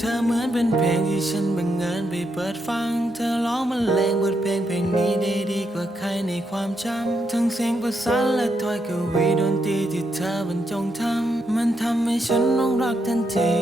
เธอเหมือนเป็นเพลงที่ฉันบังเอิญไปเปิดฟัง เธอร้องบรรเลงบทเพลงเพลงนี้ได้ดีกว่าใครในความจำ ทั้งเสียงประสานและถ้อยกวีดนตรีที่เธอบรรจงทำ มันทำให้ฉันร้องรักทันที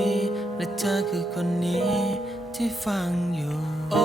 และเธอคือคนนี้ที่ฟังอยู่ โอ้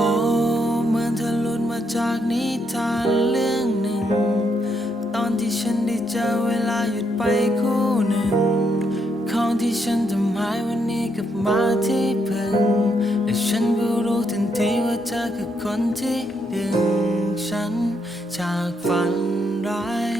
เหมือนเธอหลุดมาจากนิทานเรื่องหนึ่ง ตอนที่ฉันได้เจอเวลาหยุดไปคู่หนึ่ง ของที่ฉันทำหายวันนี้ กลับมาที่พึ่งและฉันก็รู้ทันทีว่าเธอคือคนที่ดึงฉันจากฝันร้าย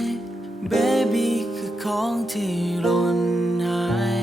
Baby คือของที่หล่นหาย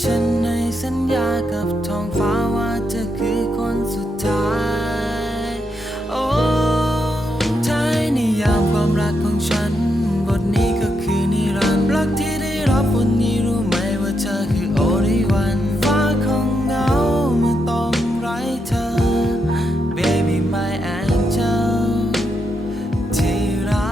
ฉันให้สัญญากับท้องฟ้าว่าเธอคือคนสุดท้ายโ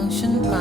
องฉันไป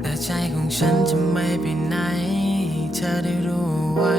แต่ใจของฉันจะไม่ไปไหน เธอได้รู้ไว้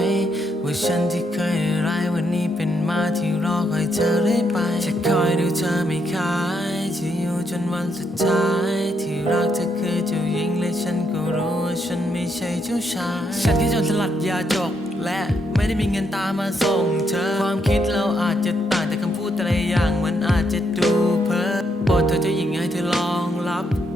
ว่าฉันที่เคยร้ายวันนี้เป็นมาที่รอคอยเธอเรื่อยไป จะคอยดูเธอไม่ขายจะอยู่จนวันสุดท้าย ที่รักเธอคือเจ้าหญิงและฉันก็รู้ว่าฉันไม่ใช่เจ้าชายฉันแค่โจนสลัดยาจก และไม่ได้มีเงินตามมาส่งเธอความคิดเราอาจจะต่างแต่คำพูดแต่ละอย่างมันอาจจะดูเพ้อโปรดเธอเจ้าหญิงให้เธอลอ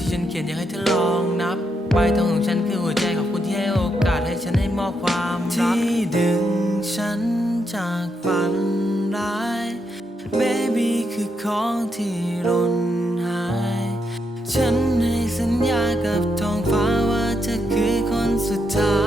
ที่ฉันเขียนอยากให้เธอลองนับปลายทางของฉันคือหัวใจของคุณที่ให้โอกาสให้ฉันได้มอบความรักที่ดึงฉันจากฝันร้าย Baby คือของที่ร่นหาย ฉันให้สัญญากับท้องฟ้าว่าเธอคือคนสุดท้าย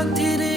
Rock did it.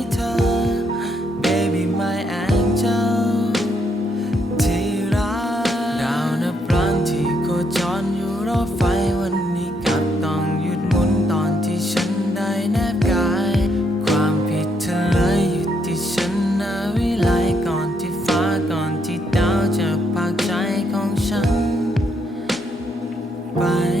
Bye.